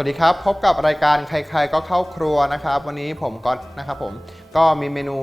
วัสดีครับ พบกับรายการใครๆก็เข้าครัวนะครับ วันนี้ผมก็นะครับผมก็มีเมนู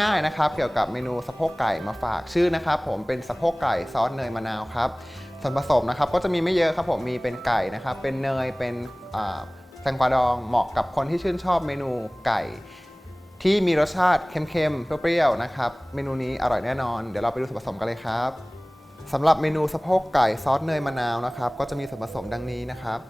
ง่ายๆนะครับ เกี่ยวกับเมนูสะโพกไก่มาฝากชื่อนะครับ ผมเป็นสะโพกไก่ซอสเนยมะนาวครับส่วนผสมนะครับก็จะมีไม่เยอะครับผมมีเป็นไก่นะครับ เป็นเนยเป็นแตงกวาดองเหมาะกับคนที่ชื่นชอบเมนูไก่ ที่มีรสชาติเค็มๆเปรี้ยวๆนะครับ เมนูนี้อร่อยแน่นอน เดี๋ยวเราไปดูส่วนผสมกันเลยครับสำหรับเมนูสะโพกไก่ซอสเนยมะนาวนะครับ ก็จะมีส่วนผสมดังนี้นะครับ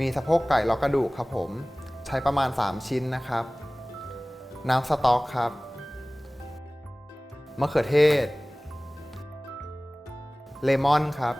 มีสะโพกไก่ล็อกกระดูกครับผม ใช้ประมาณ 3 ชิ้นนะครับ น้ำสต๊อกครับ มะเขือเทศ เลมอนครับ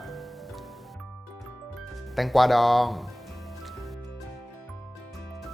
แตงกวาดอง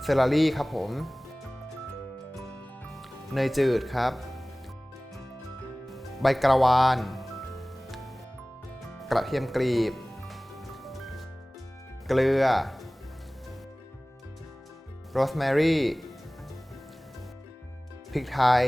เซลลารี่ครับผม เนยจืดครับ ใบกระวาน กระเทียมกรีบ เกลือ โรสแมรี่พริกไทย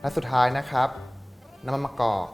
และสุดท้ายนะครับ น้ำมันมะกอก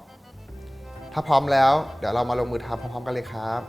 ถ้าพร้อมแล้ว เดี๋ยวเรามาลงมือทำพร้อมๆกันเลยครับ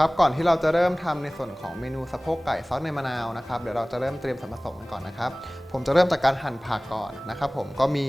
ครับก่อนที่เราจะเริ่มทำในส่วนของเมนูสะโพกไก่ซอสในมะนาวนะครับเดี๋ยวเราจะเริ่มเตรียมส่วนผสมกันก่อนนะครับ ผมจะเริ่มจากการหั่นผักก่อนนะครับ ผมก็มี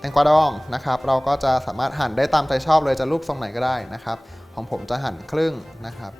แตงกวาดองนะครับ เราก็จะสามารถหั่นได้ตามใจชอบเลยจะรูปทรงไหนก็ได้นะครับ ของผมจะหั่นครึ่งนะครับ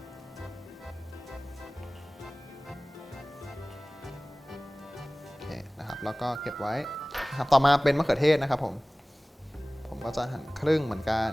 โอเคนะครับแล้วก็เก็บไว้นะครับต่อมาเป็นมะเขือเทศนะครับผมผมก็จะหั่นครึ่งเหมือนกัน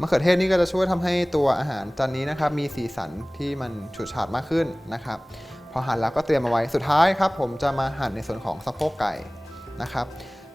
มะเขือเทศนี่ก็จะช่วยทำให้ตัวอาหารจานนี้นะครับมีสีสันที่มันฉูดฉาดมากขึ้นนะครับพอหั่นแล้วก็เตรียมเอาไว้สุดท้ายครับ ผมจะมาหั่นในส่วนของสะโพกไก่นะครับ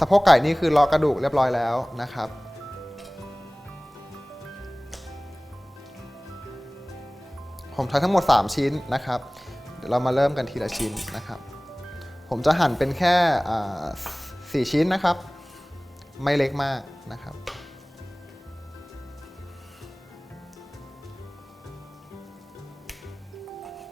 สะโพกไก่นี่คือเลอกระดูกเรียบร้อยแล้วนะครับผมใช้ทั้งหมด 3 ชิ้นนะครับ เดี๋ยวเรามาเริ่มกันทีละชิ้นนะครับ ผมจะหั่นเป็นแค่สี่ชิ้นนะครับ ไม่เล็กมากนะครับ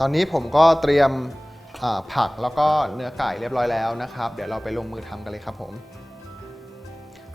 ตอนนี้ผมก็เตรียมผักแล้วก็เนื้อไก่เรียบร้อยแล้วนะครับ เดี๋ยวเราไปลงมือทำกันเลยครับผม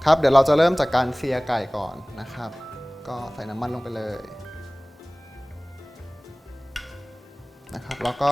ครับเดี๋ยวเราจะเริ่มจากการเซียไก่ก่อนนะครับ ก็ใส่น้ำมันลงไปเลยนะครับแล้วก็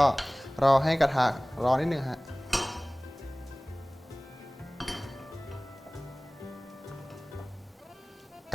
รอให้กระทะร้อนนิดนึงฮะ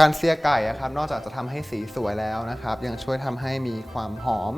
การเสียไก่อะครับนอกจากจะทำให้สีสวยแล้วนะครับ ยังช่วยทำให้มีความหอม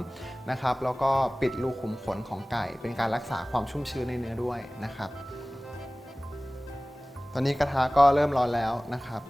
นะครับ แล้วก็ปิดรูขุมขนของไก่ เป็นการรักษาความชุ่มชื้นในเนื้อด้วยนะครับ ตอนนี้กระทะก็เริ่มร้อนแล้วนะครับ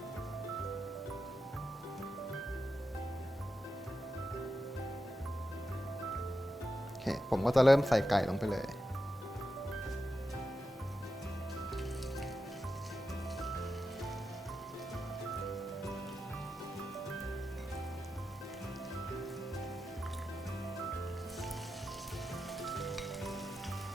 โอเคผมก็จะเริ่มใส่ไก่ลงไปเลย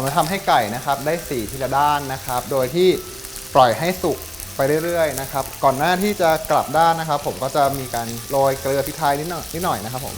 ผมจะทำให้ไก่นะครับได้สีทีละด้านนะครับ โดยที่ปล่อยให้สุกไปเรื่อยๆนะครับ ก่อนหน้าที่จะกลับด้านนะครับ ผมก็จะมีการโรยเกลือพริกไทยนิดหน่อยนิดหน่อยนะครับผม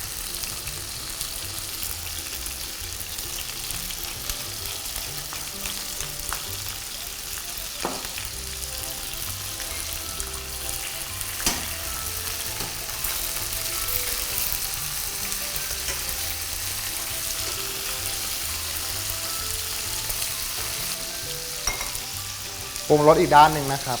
ปรุงรสอีกด้านหนึ่งนะครับ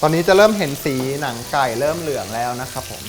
ตอนนี้จะเริ่มเห็นสีหนังไก่เริ่มเหลืองแล้วนะครับผม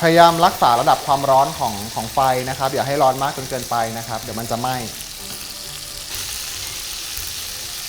พยายามรักษาระดับความร้อนของของไฟนะครับ อย่าให้ร้อนมากจนเกินไปนะครับ เดี๋ยวมันจะไหม้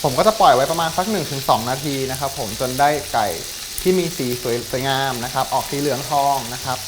ผมก็จะปล่อยไว้ประมาณสัก 1-2 นาทีนะครับผมจนได้ไก่ที่มีสีสวยสวยงามนะครับ ออกสีเหลืองทองนะครับ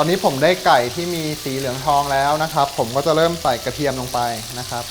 ตอนนี้ผมได้ไก่ที่มีสีเหลืองทองแล้วนะครับ ผมก็จะเริ่มใส่กระเทียมลงไปนะครับ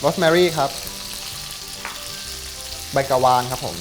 โรสแมรี่ครับ ใบกะวานครับผม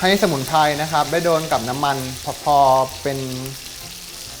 ให้สมุนไพรนะครับ ได้โดนกับน้ำมันพอพอเป็น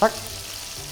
สัก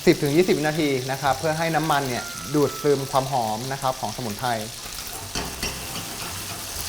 10-20วินาทีนะครับ เพื่อให้น้ำมันเนี่ยดูดซึมความหอมนะครับของสมุนไพร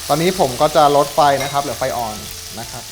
ตอนนี้ผมก็จะลดไฟนะครับเหลือไฟอ่อนนะครับ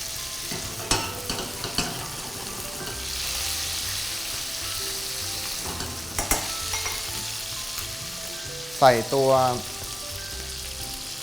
ส่ตัว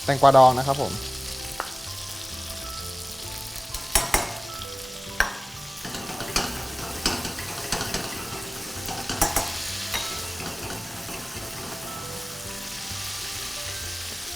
แตงกวาดองนะครับผม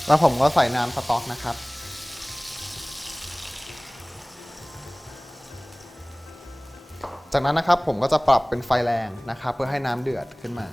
แล้วผมก็ใส่น้ำสต๊อกนะครับจากนั้นนะครับผมก็จะปรับเป็นไฟแรงนะครับ เพื่อให้น้ำเดือดขึ้นมา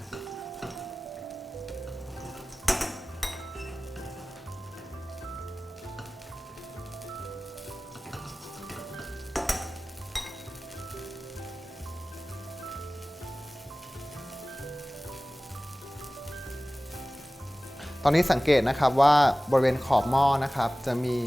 ตอนนี้สังเกตนะครับว่าบริเวณขอบหม้อนะครับ จะมี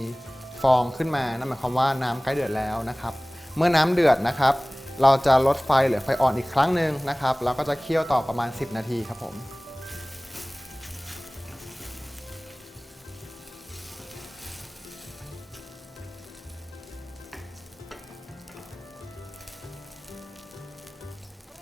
ฟองขึ้นมานั่นหมายความว่าน้ำใกล้เดือดแล้วนะครับ เมื่อน้ำเดือดนะครับ เราจะลดไฟเหลือไฟอ่อนอีกครั้งหนึ่งนะครับแล้วก็จะเคี่ยวต่อประมาณ 10 นาทีครับผม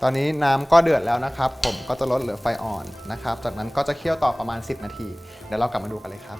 อนนี้น้ำก็เดือดแล้วนะครับ ผมก็จะลดเหลือไฟอ่อนนะครับ จากนั้นก็จะเคี่ยวต่อประมาณ 10 นาที เดี๋ยวเรากลับมาดูกันเลยครับ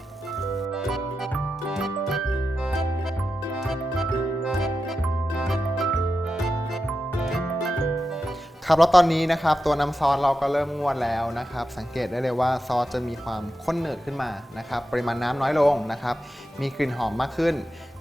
ครับแล้วตอนนี้นะครับตัวน้ำซอสเราก็เริ่มงวดแล้วนะครับ สังเกตได้เลยว่าซอสจะมีความข้นหนืดขึ้นมานะครับ ปริมาณน้ำน้อยลงนะครับ มีกลิ่นหอมมากขึ้น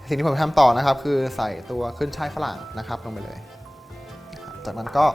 สิ่งที่ผมทำต่อนะครับ คือใส่ตัวขึ้นช่ายฝรั่งนะครับลงไปเลย จากนั้นก็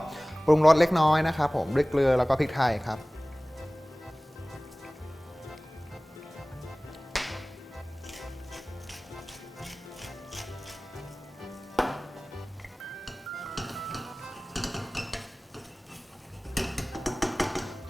ปรุงรสเล็กน้อยนะครับผมด้วยเกลือแล้วก็พริกไทยครับ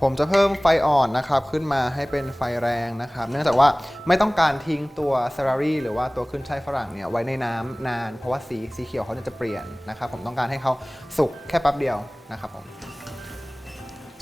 ผมจะเพิ่มไฟอ่อนนะครับขึ้นมาให้เป็นไฟแรงนะครับ เนื่องจากว่าไม่ต้องการทิ้งตัวเซรารี่หรือว่าตัวขึ้นช่ายฝรั่งเนี่ยไว้ในน้ำนาน เพราะว่าสีสีเขียวเขาจะเปลี่ยนนะครับ ผมต้องการให้เขาสุกแค่แป๊บเดียวนะครับผม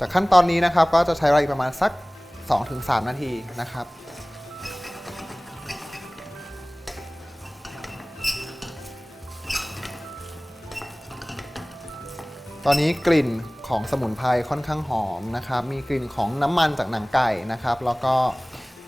จากขั้นตอนนี้นะครับก็จะใช้เวลาอีกประมาณสัก 2-3 นาทีนะครับตอนนี้กลิ่น ของสมุนไพรค่อนข้างหอมนะครับ มีกลิ่นของน้ำมันจากหนังไก่นะครับ แล้วก็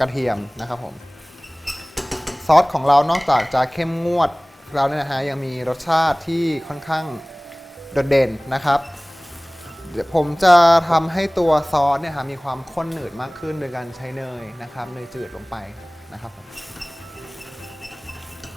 กระเทียมนะครับผม ซอสของเรานอกจากจะเข้มงวดแล้วเนี่ยนะฮะยังมีรสชาติที่ค่อนข้างโดดเด่นนะครับ เดี๋ยวผมจะทำให้ตัวซอสเนี่ยครับมีความข้นหนืดมากขึ้นโดยการใช้เนยนะครับเนยจืดลงไปนะครับผม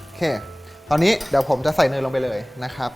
โอเค ตอนนี้เดี๋ยวผมจะใส่เนยลงไปเลยนะครับ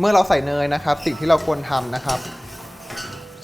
เมื่อเราใส่เนยนะครับ สิ่งที่เราควรทำนะครับ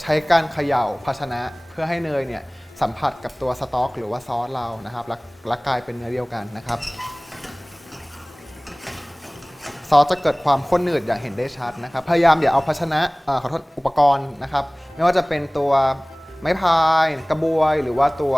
ใช้การเขย่าภาชนะเพื่อให้เนยเนี่ยสัมผัสกับตัวสต๊อก หรือว่าซอสเรานะครับและและกลายเป็นเนื้อเดียวกันนะครับ ซอสจะเกิดความข้นหนืดอย่างเห็นได้ชัดนะครับ พยายามอย่าเอาภาชนะอขอโทษอุปกรณ์นะครับ ไม่ว่าจะเป็นตัวไม้พาย กระบวย หรือว่าตัว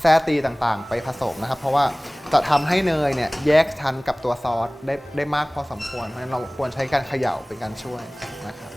แซตีต่างๆ ไปผสมนะครับ เพราะว่า จะทำให้เนยเนี่ยแยกชั้นกับตัวซอสได้ได้มากพอสมควร เพราะฉะนั้นเราควรใช้การเขย่าเป็นการช่วยนะครับ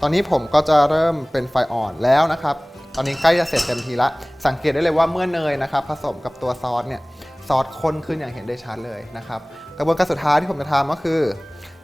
ตอนนี้ผมก็จะเริ่มเป็นไฟอ่อนแล้วนะครับ ตอนนี้ใกล้จะเสร็จเต็มทีละ สังเกตได้เลยว่าเมื่อเนยนะครับ ผสมกับตัวซอสเนี่ยซอสข้นขึ้นอย่างเห็นได้ชัดเลยนะครับ กระบวนการสุดท้ายที่ผมจะทำก็คือ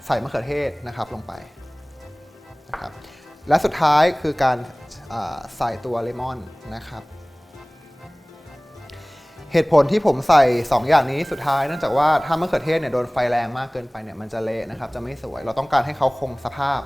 ใส่มะเขือเทศนะครับลงไปนะครับ และสุดท้ายคือการใส่ตัวเลมอนนะครับ เหตุผลที่ผมใส่ 2 อย่างนี้สุดท้ายเนื่องจากว่าถ้ามะเขือเทศเนี่ยโดนไฟแรงมากเกินไปเนี่ยมันจะเละนะครับจะไม่สวย เราต้องการให้เขาคงสภาพ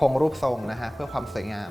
คงรูปทรงนะฮะเพื่อความสวยงาม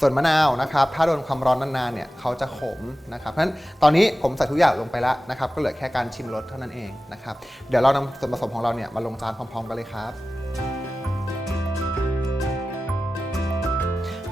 ส่วนมะนาวนะครับถ้าโดนความร้อนนานๆเนี่ยเขาจะขมนะครับเพราะฉะนั้นตอนนี้ผมใส่ทุกอย่างลงไปแล้วนะครับก็เหลือแค่การชิมรสเท่านั้นเองนะครับเดี๋ยวเรานำส่วนผสมของเราเนี่ยมาลงจานพร้อมๆกันเลยครับ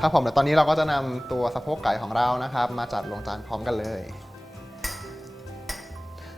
ครับผมเดี๋ยวตอนนี้เราก็จะนำตัวสะโพกไก่ของเรานะครับ มาจัดลงจานพร้อมกันเลย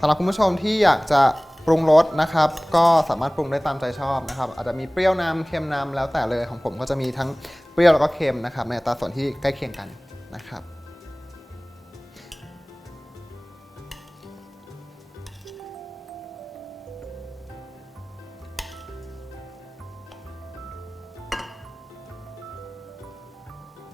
สำหรับคุณผู้ชมที่อยากจะปรุงรสนะครับ ก็สามารถปรุงได้ตามใจชอบนะครับ อาจจะมีเปรี้ยวนำเค็มนำแล้วแต่เลยของผมก็จะมีทั้งเปรี้ยวแล้วก็เค็มนะครับ ในอัตราส่วนที่ใกล้เคียงกันนะครับ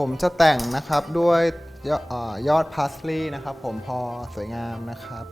ผมจะแต่งนะครับด้วยยอดเอ่อยอดพาสลีย์นะครับ ผมพอสวยงามนะครับ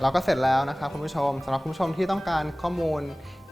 เราก็เสร็จแล้วนะครับคุณผู้ชมสำหรับคุณผู้ชมที่ต้องการข้อมูล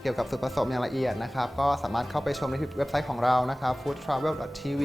เกี่ยวกับส่วนผสมอย่างละเอียดนะครับ ก็สามารถเข้าไปชมในเว็บไซต์ของเรานะครับ foodtravel.tv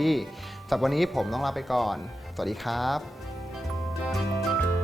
จากวันนี้ผมต้องลาไปก่อน สวัสดีครับ